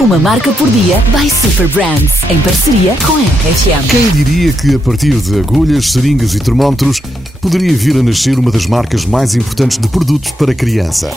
Uma marca por dia by Super Brands, em parceria com a RFM. Quem diria que a partir de agulhas, seringas e termómetros poderia vir a nascer uma das marcas mais importantes de produtos para criança?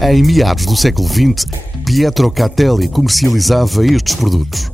Em meados do século XX, Pietro Catelli comercializava estes produtos.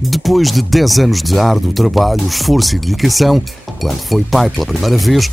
Depois de 10 anos de árduo trabalho, esforço e dedicação, quando foi pai pela primeira vez,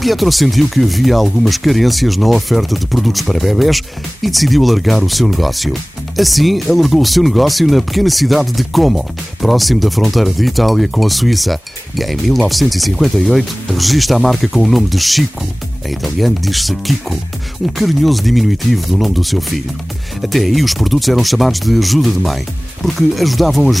Pietro sentiu que havia algumas carências na oferta de produtos para bebés e decidiu alargar o seu negócio. Assim, alargou o seu negócio na pequena cidade de Como, próximo da fronteira de Itália com a Suíça, e em 1958 registra a marca com o nome de Chico. Em italiano diz-se Kiko, um carinhoso diminutivo do nome do seu filho. Até aí os produtos eram chamados de ajuda de mãe, porque ajudavam as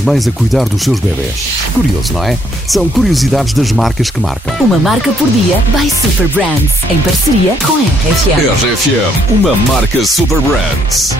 mães a cuidar dos seus bebés. Curioso, não é? São curiosidades das marcas que marcam. Uma marca por dia by Super Brands, em parceria com a RFM. RFM, uma marca Super Brands.